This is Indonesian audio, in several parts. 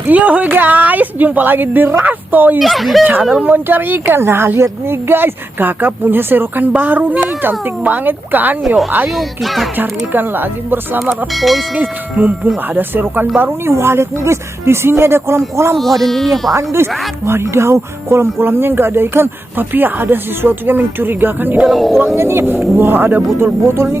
Yo guys, jumpa lagi di Rastois di channel mencari ikan. Nah lihat nih guys, kakak punya serokan baru nih, cantik banget kan? Yo, ayo kita cari ikan lagi bersama Rastois guys. Mumpung ada serokan baru nih, wah lihat nih guys, di sini ada kolam-kolam. Wah dan ini apaan guys? Wadidaw, kolam-kolamnya nggak ada ikan, tapi ada sesuatu yang mencurigakan di dalam kolamnya nih. Wah ada botol-botol nih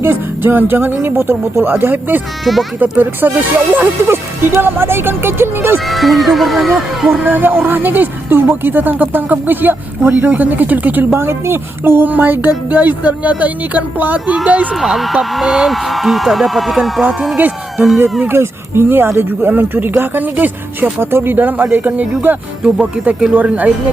guys. Jangan-jangan ini botol-botol ajaib guys. Coba kita periksa guys ya. Wah itu guys, di dalam ada ikan kecil nih guys. Wadidaw warnanya, warnanya oranye guys. Coba kita tangkap-tangkap guys ya. Wadidaw ikannya kecil-kecil banget nih. Oh my god guys, ternyata ini ikan pelatih guys. Mantap men. Kita dapat ikan pelatih nih guys. Dan lihat nih guys, ini ada juga yang mencurigakan nih guys. Siapa tahu di dalam ada ikannya juga. Coba kita keluarin airnya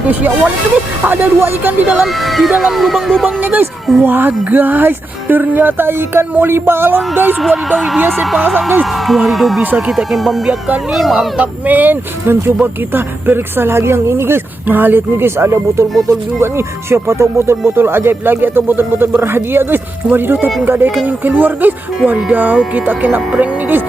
guys ya. Itu guys, ada dua ikan di dalam di dalam lubang-lubangnya guys. Wah guys, ternyata ikan moli balon guys. Wadidaw dia sepasang guys. Wadidaw bisa kita kembang biakan nih. Mantap men. Dan coba kita periksa lagi yang ini guys. Nah lihat nih guys, ada botol-botol juga nih. Siapa tahu botol-botol ajaib lagi atau botol-botol berhadiah guys. Wadidaw tapi nggak ada ikan yang keluar guys. Wadidaw kita kena prank nih guys.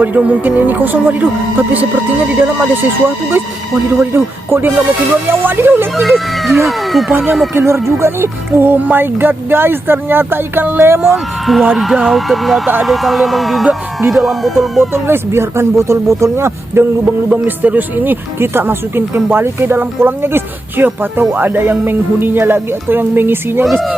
Wadidaw mungkin ini kosong wadidaw. Tapi sepertinya di dalam ada sesuatu guys. Wadidaw wadidaw. Kok dia nggak mau keluar ya? Wadidaw lihat guys. Dia rupanya mau keluar juga nih. Oh my god guys, ternyata ikan lemon. Wadidaw, ternyata ada ikan lemon juga di dalam botol-botol guys. Biarkan botol-botolnya dan lubang-lubang misterius ini kita masukin kembali ke dalam kolamnya guys. Siapa tahu ada yang menghuninya lagi atau yang mengisinya guys.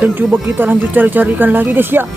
Dan coba kita lanjut cari-cari ikan lagi guys ya.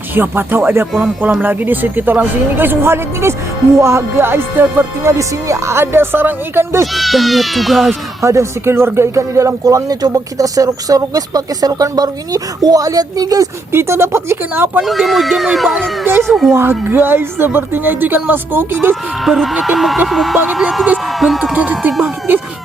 Siapa tahu ada kolam-kolam lagi di sekitaran sini guys. Wah lihat nih guys. Wah guys, sepertinya di sini ada sarang ikan guys. Dan lihat tuh guys, ada sekeluarga ikan di dalam kolamnya. Coba kita seruk-seruk guys pakai serukan baru ini. Wah lihat nih guys, kita dapat ikan apa nih? Gemoy-gemoy banget guys. Wah guys, sepertinya itu ikan mas koki guys. Perutnya kembung-kembung banget lihat tuh guys. Guys.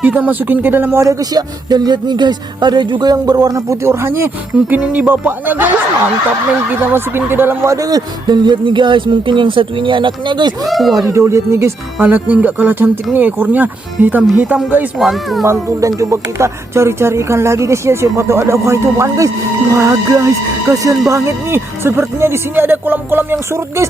Kita masukin ke dalam wadah guys ya. Dan lihat nih guys, ada juga yang berwarna putih oranye. Mungkin ini bapaknya guys. Mantap men kita masukin ke dalam wadah guys. Dan lihat nih guys, mungkin yang satu ini anaknya guys. Wadidaw lihat nih guys, anaknya nggak kalah cantik nih ekornya hitam-hitam guys. Mantul-mantul dan coba kita cari-cari ikan lagi guys ya. Siapa tahu ada wah itu apaan guys. Wah guys, kasihan banget nih. Sepertinya di sini ada kolam-kolam yang surut guys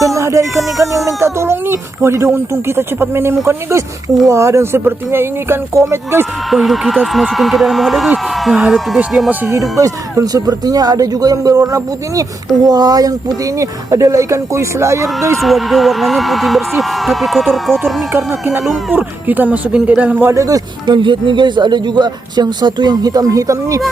dan ada ikan-ikan yang minta tolong nih. Wadidaw untung kita cepat menemukannya guys. Wah dan sepertinya ini ikan komet guys. Wadidaw kita harus masukin ke dalam wadah guys. Nah ada tuh guys dia masih hidup guys dan sepertinya ada juga yang berwarna putih nih. Wah yang putih ini adalah ikan koi slayer guys. Wadidaw warnanya putih bersih tapi kotor-kotor nih karena kena lumpur. Kita masukin ke dalam wadah guys. Dan lihat nih guys ada juga yang satu yang hitam-hitam nih.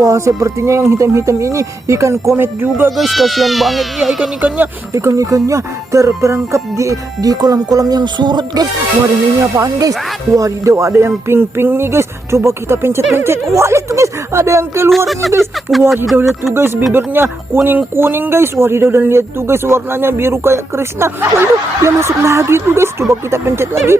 Wah sepertinya yang hitam-hitam ini ikan komet juga guys. Kasihan banget ya ikan-ikannya. Ikan-ikannya terperangkap di di kolam-kolam yang surut guys. Wah ini apaan guys? Wadidaw ada yang pink-pink nih guys. Coba kita pencet-pencet. Wah tuh guys ada yang keluar nih guys. Wadidaw lihat tuh guys bibirnya kuning-kuning guys. Wadidaw dan lihat tuh guys warnanya biru kayak Krishna. Wadidaw dia masuk lagi tuh guys. Coba kita pencet lagi.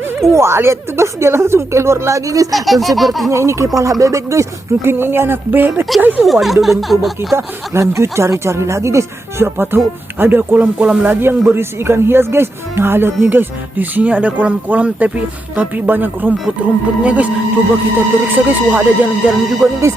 Wah lihat tuh guys dia langsung keluar lagi guys. Dan sepertinya ini kepala bebek guys. Mungkin ini anak bebek guys. Wadidaw dan coba kita lanjut cari-cari lagi guys. Siapa tahu ada kolam-kolam lagi yang berisi ikan hias guys. Nah lihat nih guys. Di sini ada kolam-kolam tapi tapi banyak rumput-rumputnya guys. Coba kita periksa guys. Wah ada jalan-jalan juga nih guys.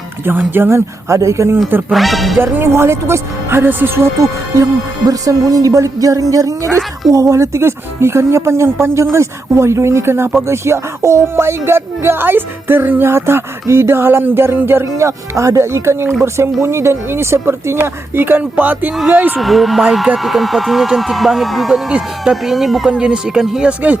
Jangan-jangan ada ikan yang terperangkap di jaring nih. Wah lihat tuh guys, ada sesuatu yang bersembunyi di balik jaring-jaringnya guys. Wah, lihat tuh guys, ikannya panjang-panjang guys. Waduh ini kenapa guys ya? Oh my god guys, ternyata di dalam jaring-jaringnya ada ikan yang bersembunyi dan ini sepertinya ikan patin guys. Oh my god, ikan patinnya cantik banget juga nih guys. Tapi ini bukan jenis ikan hias guys,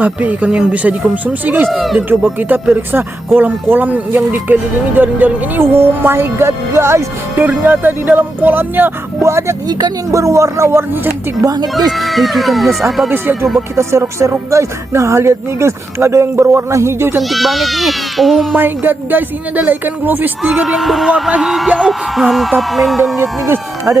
tapi ikan yang bisa dikonsumsi guys. Dan coba kita periksa kolam-kolam yang dikelilingi jaring-jaring ini. Oh my god guys, ternyata di dalam kolamnya banyak ikan yang berwarna-warni cantik banget guys. Itu ikan hias apa guys ya? Coba kita serok-serok guys. Nah lihat nih guys, ada yang berwarna hijau cantik banget nih. Oh my god guys, ini adalah ikan glowfish tiger yang berwarna hijau. Mantap men dan lihat nih guys, ada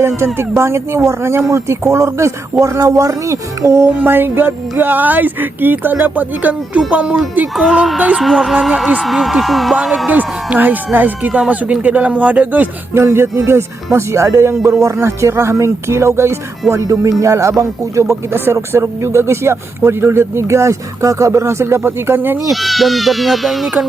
yang cantik banget nih warnanya multicolor guys, warna-warni. Oh my god guys, kita dapat ikan cupang multicolor guys, warnanya is beautiful banget guys. Nice nice kita masukin masukin ke dalam wadah guys. Dan lihat nih guys masih ada yang berwarna cerah mengkilau guys. Wadidaw menyala abangku coba kita serok-serok juga guys ya. Wadidaw lihat nih guys kakak berhasil dapat ikannya nih. Dan ternyata ini ikan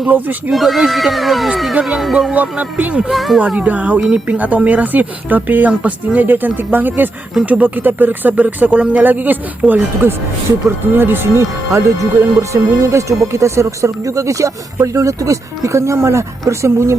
glowfish juga guys ikan glowfish tiger yang berwarna pink. Wadidaw ini pink atau merah sih? Tapi yang pastinya dia cantik banget guys. Dan coba kita periksa-periksa kolamnya lagi guys. Wah lihat tuh guys sepertinya di sini ada juga yang bersembunyi guys. Coba kita serok-serok juga guys ya. Wadidaw lihat tuh guys ikannya malah bersembunyi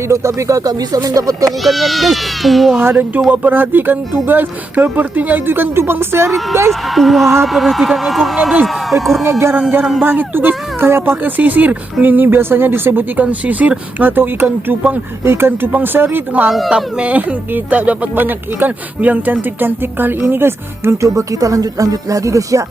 bersembunyi wadidaw tapi kakak bisa mendapatkan ikannya nih guys. Wah dan coba perhatikan tuh guys. Sepertinya itu ikan cupang serit guys. Wah perhatikan ekornya guys. Ekornya jarang-jarang banget tuh guys. Kayak pakai sisir. Ini biasanya disebut ikan sisir atau ikan cupang. Ikan cupang serit mantap men. Kita dapat banyak ikan yang cantik-cantik kali ini guys. Mencoba kita lanjut-lanjut lagi guys ya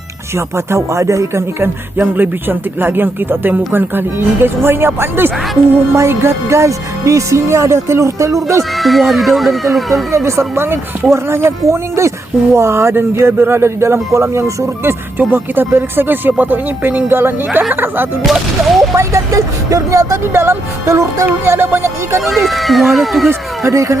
Siapa tahu ada ikan-ikan yang lebih cantik lagi yang kita temukan kali ini guys. Wah ini apaan guys? Oh my god guys. Di sini ada telur-telur guys. Wadidaw dan telur-telurnya besar banget. Warnanya kuning guys. Wah dan dia berada di dalam kolam yang surut guys. Coba kita periksa guys. Siapa tahu ini peninggalan ikan. Satu dua tiga. Oh my god guys. Ternyata di dalam telur-telurnya ada banyak ikan guys. Wah tuh guys. Ada ikan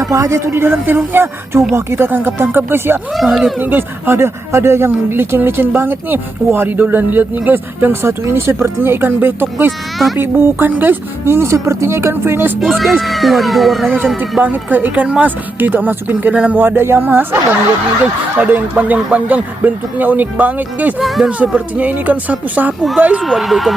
apa aja tuh di dalam telurnya. Coba kita tangkap-tangkap guys ya. Nah lihat nih guys. Ada ada yang licin-licin banget nih. Wadidaw dan lihat nih guys. Yang satu ini sepertinya ikan betok guys. Tapi bukan guys. Ini sepertinya ikan Venustus guys. Wadidaw warnanya cantik banget kayak ikan mas. Kita masukin ke dalam wadah ya mas. Dan lihat nih guys. Ada yang panjang-panjang. Bentuknya unik banget guys. Dan sepertinya ini ikan sapu-sapu guys. Wadidaw ikan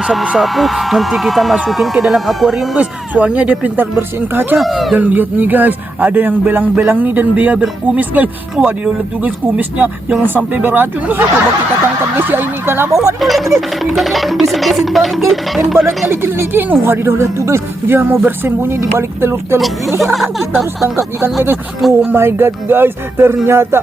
sapu-sapu. Nanti kita masukin ke dalam akuarium guys. Soalnya dia pintar bersihin kaca. Dan lihat nih guys. Ada yang belang-belang nih dan dia berkumis guys. Wadidaw lihat tuh guys kumisnya. Jangan sampai beracun. Coba kita tangkap guys ya ini ikan apa. Wadidaw lihat guys. Ikannya gesit-gesit banget guys. Dan badannya licin-licin. Wadidaw lihat tuh guys. Dia mau bersembunyi di balik telur-telur ini. kita harus tangkap ikannya guys. Oh my god guys. Ternyata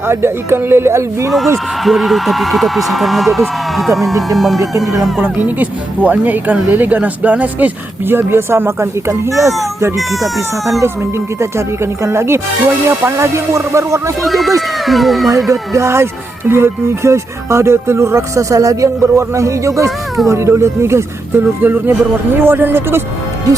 ada ikan lele albino guys. Wadidaw tapi kita pisahkan aja guys. Kita mending membiarkan di dalam kolam ini guys. Soalnya ikan lele ganas-ganas guys. Dia biasa makan ikan hias. Jadi kita pisahkan guys. Mending kita cari ikan-ikan lagi. Wah ini apaan lagi yang war- berwarna hijau guys. Oh my god guys. Lihat nih guys. Ada telur raksasa lagi yang berwarna hijau guys. Wadidaw lihat nih guys. Telur-telurnya berwarna Dan lihat tuh guys. Dia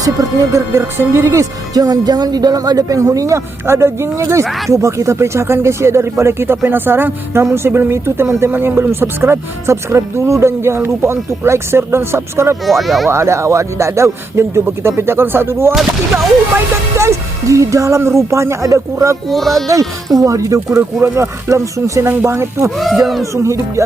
sepertinya gerak-gerak sendiri guys. Jangan-jangan di dalam ada penghuninya, ada jinnya guys. Coba kita pecahkan guys ya daripada kita penasaran. Namun sebelum itu teman-teman yang belum subscribe, subscribe dulu dan jangan lupa untuk like, share dan subscribe. Wadah, wadah, wadidaw. Dan coba kita pecahkan satu dua tiga. Oh my god guys. Di dalam rupanya ada kura-kura guys. Wadidaw kura-kuranya langsung senang banget tuh. Dia langsung hidup di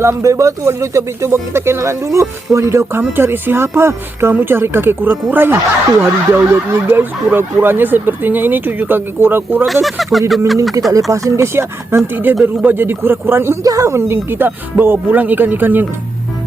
alam bebas. Wadidaw coba coba kita kenalan dulu. Wadidaw kamu cari siapa? Kamu cari kakek kura-kura ya? Wadidaw lihat nih guys, kura-kuranya sepertinya ini cucu kakek kura-kura guys. Wadidaw mending kita lepasin guys ya. Nanti dia berubah jadi kura-kura ninja. Mending kita bawa pulang ikan-ikan yang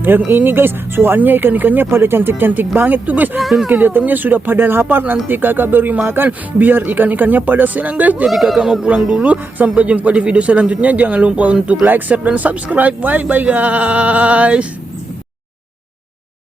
yang ini guys. Soalnya ikan-ikannya pada cantik-cantik banget tuh guys. Dan kelihatannya sudah pada lapar. Nanti kakak beri makan biar ikan-ikannya pada senang guys. Jadi kakak mau pulang dulu. Sampai jumpa di video selanjutnya. Jangan lupa untuk like share dan subscribe. Bye bye guys